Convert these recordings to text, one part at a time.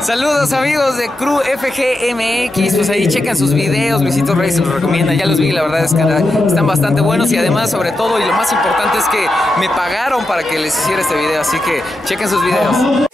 Saludos amigos de Crew FGMX, pues ahí chequen sus videos, Luisito Reyes se los recomienda, ya los vi, la verdad es que están bastante buenos y además sobre todo y lo más importante es que me pagaron para que les hiciera este video, así que chequen sus videos.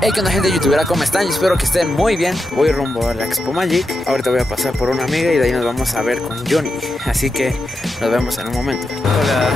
Hey, ¿qué onda gente youtubera? ¿Cómo están? Yo espero que estén muy bien. Voy rumbo a la Expo Magic. Ahorita voy a pasar por una amiga y de ahí nos vamos a ver con Johnny. Así que nos vemos en un momento. Hola.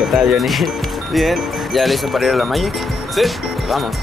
¿Qué tal, Johnny? Bien. ¿Ya listo para ir a la Magic? Sí. Vamos.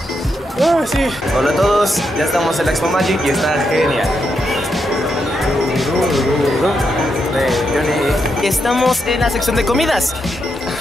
Ah, sí. Hola a todos, ya estamos en la Expo Magic y está genial. Johnny. Estamos en la sección de comidas.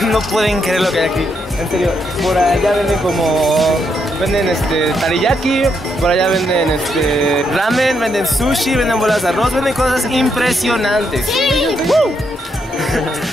No pueden creer lo que hay aquí. En serio, por allá venden como venden este tariyaki, por allá venden este ramen, venden sushi, venden bolas de arroz, venden cosas impresionantes. ¡Woo!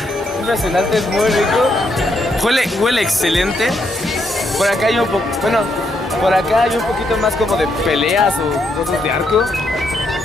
Impresionante, es muy rico. Huele, huele excelente. Por acá hay un poco, bueno, por acá hay un poquito más como de peleas o cosas de arco.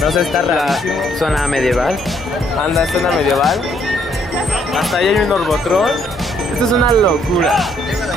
No sé, está la Zona medieval. Anda, zona medieval. Hasta ahí hay un Orbotron. Esto es una locura.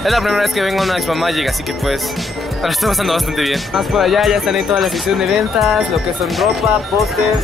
Es la primera vez que vengo a una Expo Magic, así que pues lo estoy pasando bastante bien. Más por allá ya están ahí toda la sección de ventas, lo que son ropa, postes.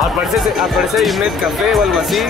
Al parecer, al parecer hay un Med Café o algo así.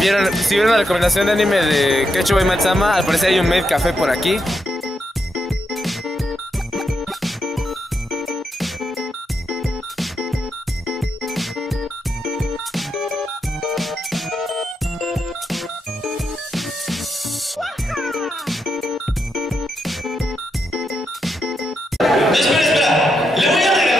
¿Vieron, si vieron la recomendación de anime de Kecho y Matsama, al parecer hay un Med Café por aquí.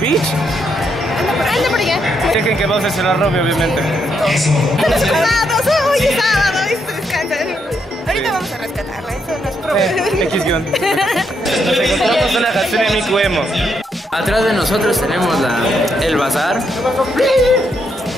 ¿Pipich? Anda por, anda por allá. Dejen que vamos a hacer la Robbie, obviamente. Hoy es sábado, se descansa. Ahorita vamos a rescatarla, eso no es problema. Eh, X-Gun. Nos encontramos una en Miku Emo. Atrás de nosotros tenemos la, el bazar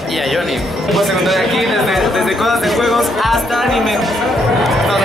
y a Johnny. Puedes encontrar aquí desde, desde cosas de juegos hasta anime. Todo.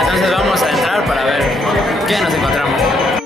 Entonces vamos a entrar para ver qué nos encontramos.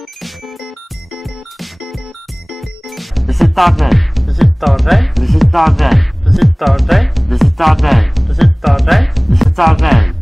Resultaten. Resultaten. Resultaten. Resultaten. Resultaten. Resultaten. Resultaten.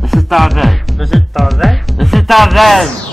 Resultaten. zit daar Resultaten.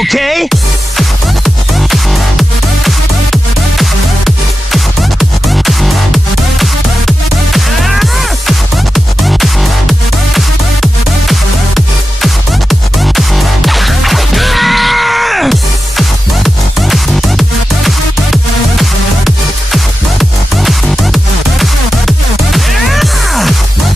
okay?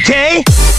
okay?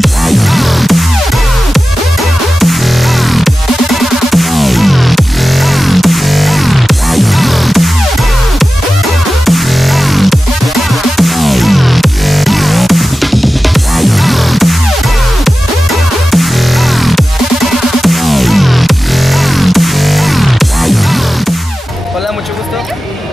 country.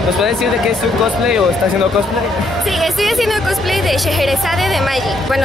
¿Nos puede decir de qué es su cosplay o está haciendo cosplay?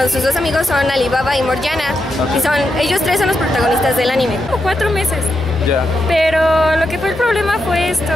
Sus dos amigos son Alibaba y Morgiana. Y son, ellos tres son los protagonistas del anime. Como cuatro meses. Ya. Pero lo que fue el problema fue esto.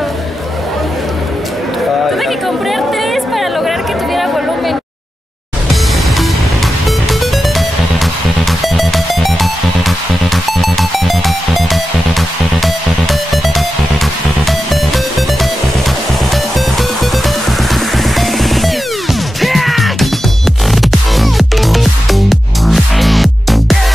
Tuve que comprar tres para lograr que tuviera volumen.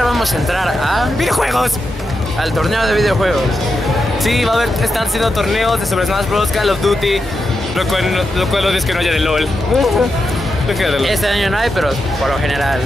Ahorita vamos a entrar a videojuegos. Al torneo de videojuegos. Sí, va a haber, están haciendo torneos de Super Smash Bros, Call of Duty, lo cual, lo cual odio es que no haya de LOL. De LOL. Este año no hay, pero por lo general.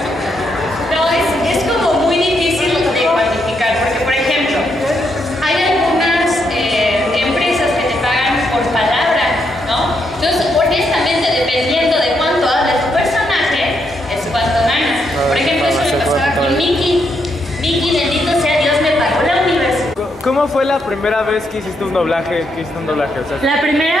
¿Cómo fue la primera vez que hiciste un doblaje? Que hiciste un doblaje? O, sea, La primera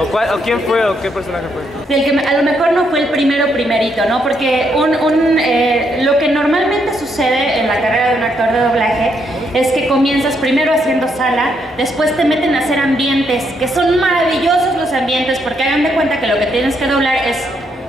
¿o, cuál- o quién fue o qué personaje fue? Del que me- a lo mejor no fue el primero primerito, ¿no? Porque un, un, eh, lo que normalmente sucede en la carrera de un actor de doblaje es que comienzas primero haciendo sala, después te meten a hacer ambientes, que son maravillosos los ambientes, porque hagan de cuenta que lo que tienes que doblar es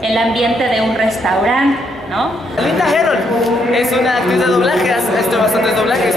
el ambiente de un restaurante, ¿no? Linda Herold es una actriz de doblaje, ha hecho bastantes doblajes.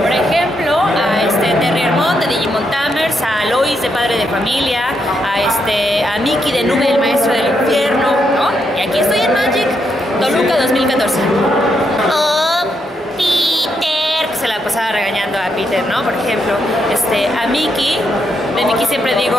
Por ejemplo, a este Terry Hermón de Digimon Tamers, a Lois de Padre de Familia, a este a Mickey de Nube del Maestro del Infierno, ¿no? Y aquí estoy en Magic Toluca 2014. Oh, Peter, que se la pasaba regañando a Peter, ¿no? Por ejemplo, este a Mickey, de Mickey siempre digo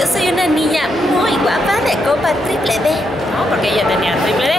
yo soy una niña muy guapa de copa triple D, ¿no? Porque ella tenía triple D.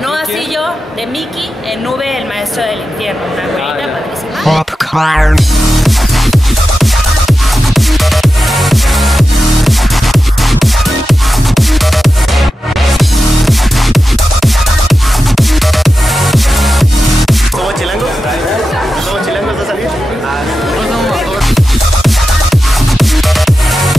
No así yo, de Mickey en Nube, el maestro del infierno. Una güerita padrísima.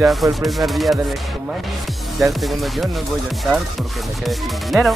Ya fue el primer día del Expo Magic. Ya el segundo yo no voy a estar porque me quedé sin dinero.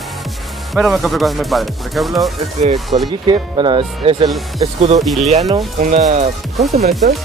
Pero me compré cosas muy padres. Por ejemplo, este colguije, bueno, es, es el escudo iliano, una... ¿Cómo se llaman estos?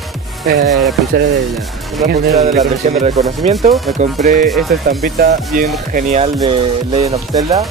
Eh, la pulsera de la... Una pulsera de la región de reconocimiento. Me compré esta estampita bien genial de Legend of Zelda.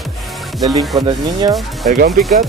De Link cuando es niño. El Grumpy Cat.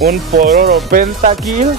Un Pororo Pentakill.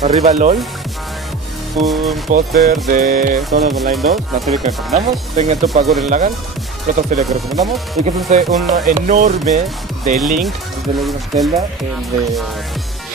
Arriba LOL. Un póster de Art Online 2, la serie que recomendamos. Tengo el Topa Gurren Lagann, otra serie que recomendamos. Y que es un- enorme de Link, de Legend of Zelda, el de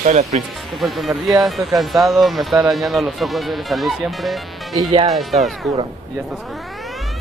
Twilight Princess. Este fue el primer día, estoy cansado, me está arañando los ojos de salud siempre Y ya está oscuro. y ya está oscuro.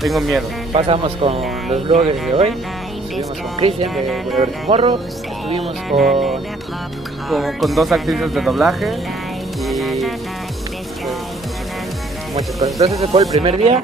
Tengo miedo. Pasamos con los bloggers de hoy. Estuvimos con Cristian de Whatever Tomorrow. Estuvimos con... Con, con dos actrices de doblaje. Muchas cosas. Entonces ese fue el primer día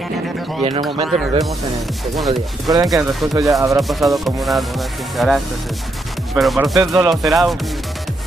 y en un momento nos vemos en el segundo día. Recuerden que en el transcurso ya habrá pasado como una, unas 15 horas, entonces, pero para ustedes solo será un...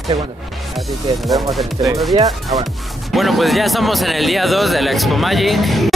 Segundo. Así que nos vemos en el segundo día. Ah, bueno. Bueno, pues ya estamos en el día 2 de la Expo Magic.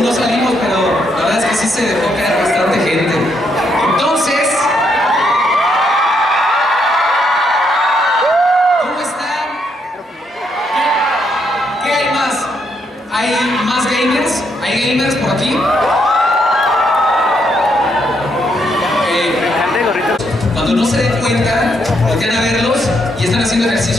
No salimos, pero la verdad es que sí se dejó caer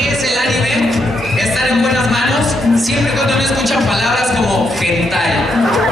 es el anime, están en buenas manos siempre cuando no escuchan palabras como hentai.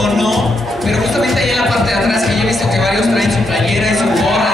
O no, pero justamente ahí en la parte de atrás que yo he visto que varios traen su playera y su gorra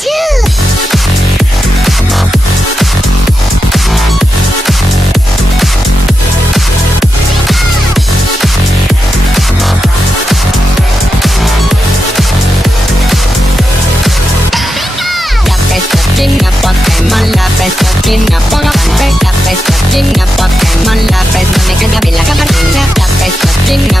man la pez, coquina, ponga pan pez, la pez, coquina, Pokémon, la pez, no me queda la camarina, la pez, coquina,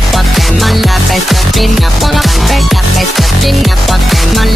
la pez, coquina, ponga pan pez, la pez, coquina,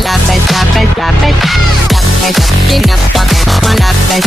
la pez, la pez, la pez, la pez, coquina, la pez,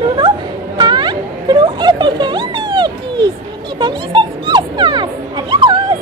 saludo a Crew FGMX y felices fiestas. Adiós.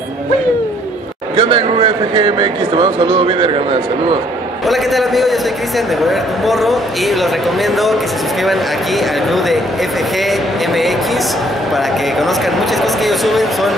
¿Qué onda, Crew FGMX? Te mando un saludo bien, carnal. Saludos. Hola, ¿qué tal amigos? Yo soy Cristian de Volver tu Morro y los recomiendo que se suscriban aquí al club de FGMX para que conozcan muchas cosas que ellos suben, son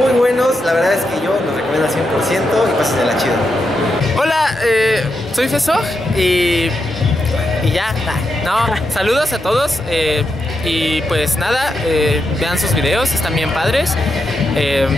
muy buenos, la verdad es que yo los recomiendo al 100% y pasen de la chido. Hola, eh, soy Fesog y, y ya, no, saludos a todos eh, y pues nada, eh, vean sus videos, están bien padres. Eh,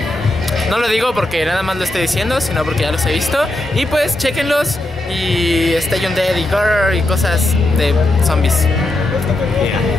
no lo digo porque nada más lo estoy diciendo, sino porque ya los he visto. Y pues chequenlos y Stay on Dead y Girl y cosas de zombies.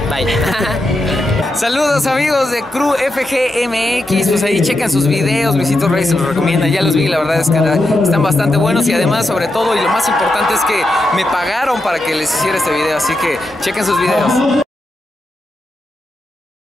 Bye. Saludos amigos de Crew FGMX, pues ahí checan sus videos, Luisito Reyes se los recomienda, ya los vi, la verdad es que están bastante buenos y además sobre todo y lo más importante es que me pagaron para que les hiciera este video, así que chequen sus videos.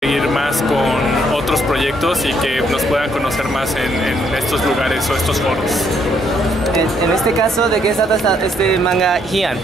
seguir más con otros proyectos y que nos puedan conocer más en, en estos lugares o estos foros. En, en este caso, ¿de qué trata este manga Hian?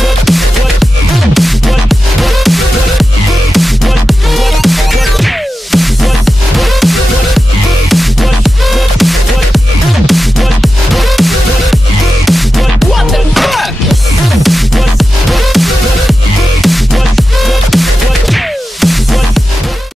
What